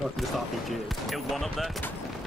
I can just RPG it. Killed one up there.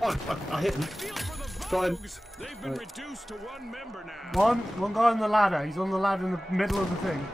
Oh, I, I hit him. Feel for the Got him. They've been reduced to one member now. One, one guy on the ladder. He's on the ladder in the middle of the thing.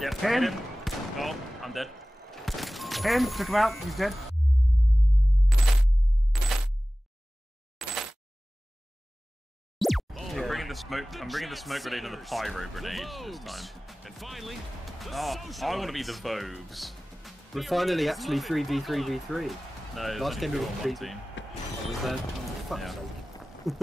Yep, Him. hit him. Oh, I'm dead. Him, took him out. He's dead. I'm bringing the smoke. I'm bringing the smoke grenade and the pyro grenade this time. And finally, the Oh, I want to be the socialites. Vogues. We're finally actually 3v3v3. No, there's Last only game two we on were one three- team. Was there? Fuck's Yeah.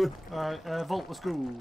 sake. Alright, uh, Vault, let's go.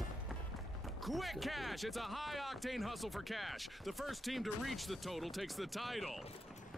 Quick cash! It's a high octane hustle for cash. The first team to reach the total takes the title.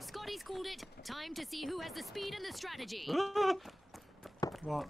Scotty's called it. Time to see who has the speed and the strategy. What?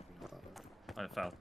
I fell.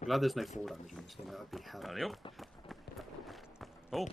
I'm glad there's no fall damage in this game. That would be hell. Alley up. Oh,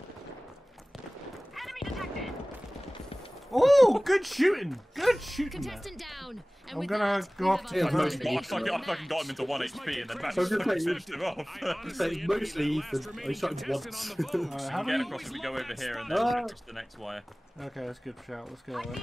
Oh, good shooting. Good shooting. Contestant down. And I'm gonna that, go up to our the first. I fucking, I fucking got him into one HP and then back So good play, finished him off. I You honestly Say mostly the Ethan. I shot him once. on the Vogues. Alright, can how get across if we go over here and Ah. then fix the next wire. Okay, that's a good shout. Let's go. Then.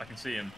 I can see him.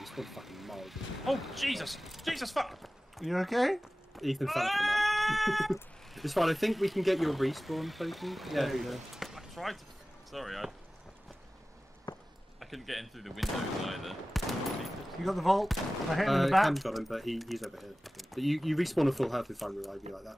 He's got fucking miles. Oh, Jesus! Jesus, fuck! You okay? Ethan fell from that. It's fine. I think we can get your respawn token. Yeah. There you go. I tried to... Sorry, I... I couldn't get in through the windows either. You got the vault. I hit him in Uh, the back. Cam's got him, but he, he's over here. But you, you respawn a full health if I revive you like that.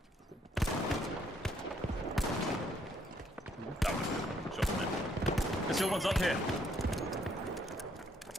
That was a shot from it. There's still one's up here.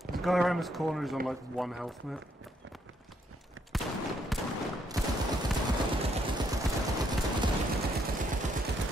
There's a guy around this corner who's on like one health mate.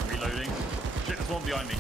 Reloading. Shit, there's one behind me.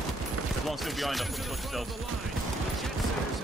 There's one still behind us. Watch yourselves.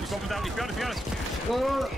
He's one down. He's behind us, behind us. Oh!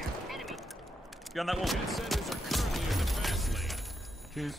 Behind that wall. Centers are currently in the. Cheers.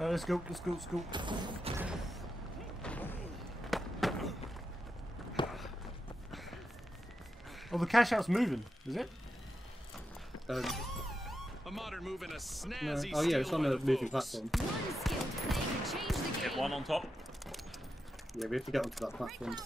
Uh, let's go. Let's go. Let's go. Oh, the cash out's moving. Is it? Um, A modern move and a no. Oh yeah, it's on by the the moving Vogues. platform. One skilled player can change the Hit one on top. Yeah, we have to get onto that platform.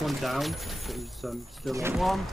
One down, but he's um, still Hit on. one.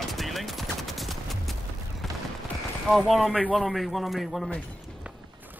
I'm stealing. Oh, one on me. One on me. One on me. One on me.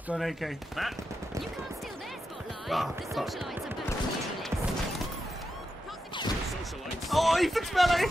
Got an AK. Matt. You can't steal their spotlight. Ah, the fuck. socialites are back on the A-list. Oh, Ethan's belly!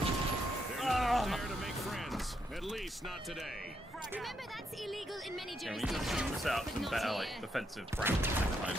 They're not there to make friends. At least not today. Remember, that's illegal in many Yeah, we need to jurisdictions. set up some better like defensive rounds next time.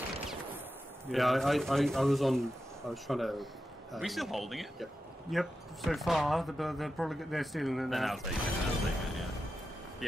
Yeah, I, I, I, I was on. I was trying to. Um, Are we still holding it? Yep. Yep. So far, they're, they're probably they're stealing it They're now. now taking it. Now taking it. Yeah.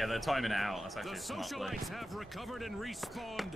Yeah, they're timing it out. That's actually a smart play. socialites have recovered and respawned.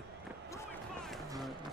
Right,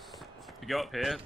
you go up here.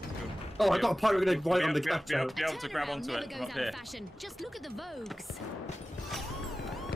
Oh, I got a pyro grenade you'll right on the able- be able- be able- out. be able to grab onto it. Come goes up out here. of fashion. Just look at the Vogues.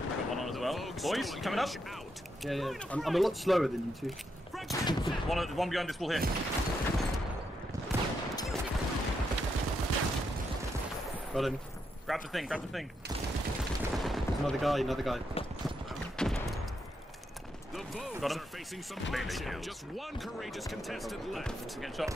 Got one on as well. Boys, coming up. Out. Yeah, yeah. I'm, I'm a lot slower than you two. Frag grenade. One, one behind this wall here. Got him. Grab the thing. Grab the thing. Another guy, another guy. The Got him. are facing some Maybe Just one courageous contestant left. Getting shot.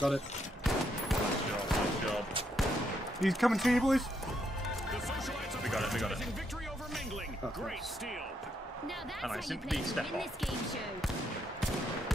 Got it. Nice job. Nice job. He's coming to you, boys. The socialites We got it, we got it. victory over mingling. Oh, Great nice. steal. Now that's And I how you simply step win off. this game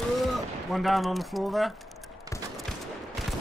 show. One down on the floor there.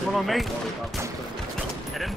One on me. Hit him.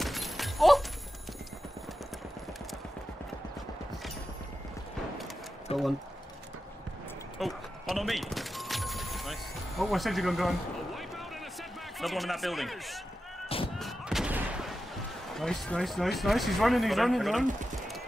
Oh! Got one. Oh, one on me. Nice. Oh, I said you're gone. A wipeout and a setback for Another one in that building. Nice, nice, nice, nice. He's running, he's Got him, running, I got him. running.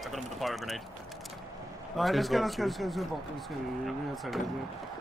I got him with the pyro grenade. Alright, let's Let's go go, let's go, let's go, let's go, let's go. We- we- sorry,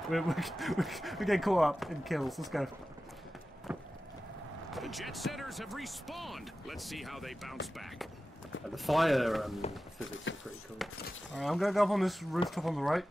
we- we- we- we- We get caught up in kills. Let's go. The jet setters have respawned. Let's see how they bounce back. And the fire um, physics are pretty cool. Alright, I'm gonna go up on this rooftop on the right.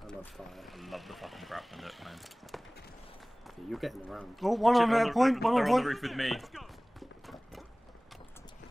I love fire. I love the fucking grappling hook, man. Yeah, you're getting around. Oh, one on Shit, that point, one they're on on the roof with me.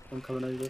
One coming over.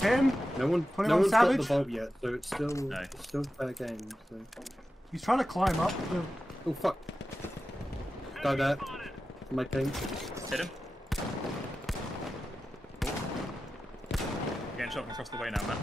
Him. No one, no on one's got the Savage? yet, so it's still, No. it's still fair game. So. He's trying to climb up. The... Oh fuck! Guy there. My ping. Hit him. Getting shot from across the way now, man.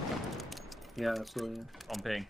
Yeah, I saw you. On ping.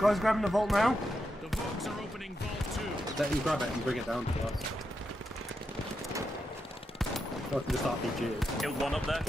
Guys grabbing the vault now. The Vogues are opening Vault 2. Let him grab it and bring it down to us. So I can just RPG it. Killed one up there.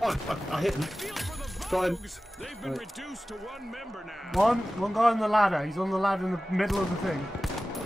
Oh, I, I hit him. Feel for Got him. They've been Right. reduced to one member now. One, one guy on the ladder. He's on the ladder in the middle of the thing.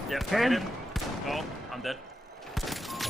Yep, Him. hit him. Oh, I'm dead.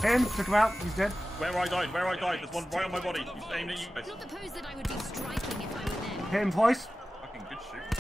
Him, took him out. He's dead. Where I died, where I died. There's one right on my body. He's aiming at you guys. Not the pose that I would be striking if I were them. Hit him twice. Fucking good shoot.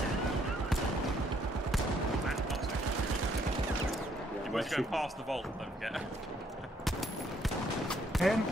Man, not so good. Yeah, You're let's both going past the vault, don't forget. Him.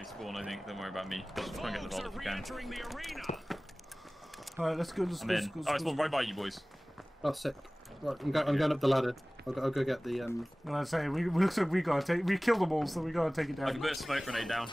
Respawn, I think. Don't worry about me. Just try and get the vault if we can. re-entering the arena. Alright, let's go. Let's I'm go. in. Let's go, Oh, let's go. spawned right by you boys. Oh, sick. Right, I'm, go I'm going up the ladder. I'll go, I'll go get the um. And I say we we looks like we gotta take we killed them all, so we gotta take it down. I can put a smoke grenade down.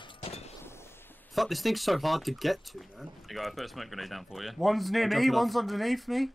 Fuck, this thing's so hard to get to, man. There you go, I put a smoke grenade down for you. One's near I'm me. One's off. underneath me.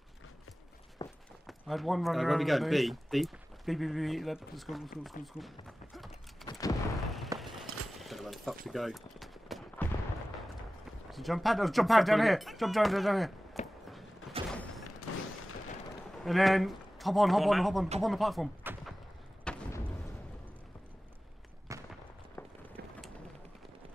I had one Uh, running where we around. go? underneath. B. B. B B B. B. Let, let's go. Let's go. Let's go. Let's go. Fuck to go. So jump pad. Oh, jump pad down here. Jump down down here. And then hop on, hop Come on, on, hop on, hop on the platform.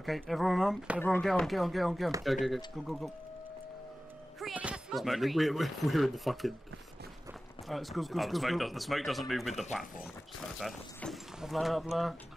Okay, everyone on, everyone get on, get on, get on, get on. Go, go, go. Go, go, go. Creating a smoke Smoke. we're, we're, we're in the fucking. Alright, let's go, let's go, Oh, let's the, go, smoke let's does, go. the smoke doesn't move with the platform, which is kind of. Up there, up there.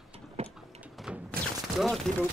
God, people.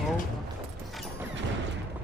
Oh,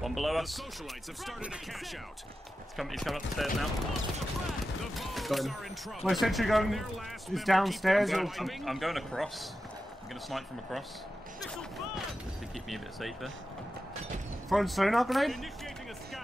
One below The us. socialites have started a cash out. He's coming, he's coming up the stairs now. Got Vogues him. are in trouble. my sentry gun is member keep downstairs. them I'm, Or, climbing. I'm going across. I'm going to snipe from across to keep me a bit safer. throwing sonar grenade. Initiating a scan.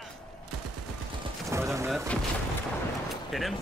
Right down there. Hit him.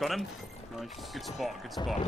Got him. Nice. Good spot. Good spot.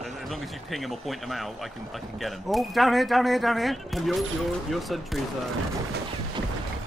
As, as long as you ping him or point him out, I can I can get him. Oh, down here, down here, down here. And your your your sentries are.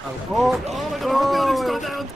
Out. Oh, Oh my god, the building's oh. gone down!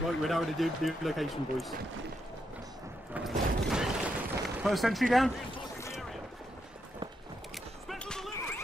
Right, we're now in a new, new location, boys. Put a sentry down.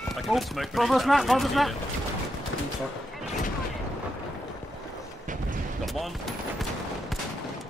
I can Oh, put smoke above grenades us, down Matt, for you above if us, you Matt. need Fuck. it. Got one.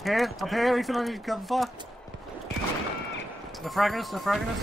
Here, up here, Ethan, I need cover fire. The fragging us, the fragging us.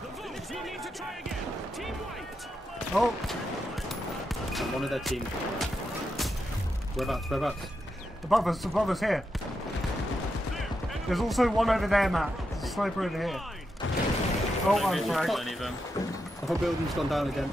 The Vogues will need to. Team wiped. Oh, One of their team. Whereabouts? Whereabouts? above us, above us here. There's also one over there, Matt. There's a sniper over here. Oh, I'm fragged. any of. The whole building's gone down again.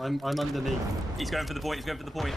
I'm I'm underneath. He's going for the point. He's going for the point.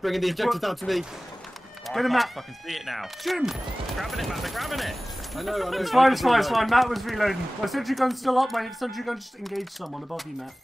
Bringing the objectives down to me. Oh, Get him, I Matt. can't fucking see it now. Shoot him! Grabbing it, Matt. They're grabbing it. I know, I know. It's fine, it's fine, it's fine. Matt was reloading. My sentry gun's still up. My sentry gun just engaged someone above you, Matt.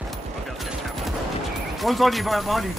I'll be able to get capped. One's on you, Matt, behind you.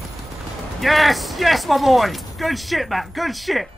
Yes! Yes, my boy! Good shit, Matt. Good shit.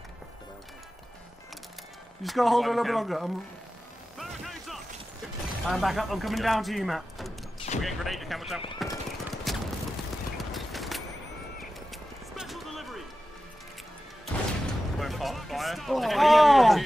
You just gotta hold it a little bit longer. I'm, I'm back up. I'm coming down to you, Matt. We're getting grenade. Camera down. Special delivery. Going pop fire. Oh! oh.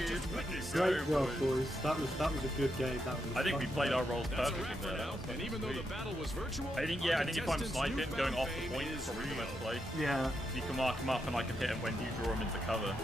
Great job, boys. That was that was a good game. That was. I think we played our roles perfectly there. That was And even though the battle was virtual, I think yeah, I think if I'm sniping, going off the point is probably the best play. Yeah. You can mark him up and I can hit him when you draw him into cover.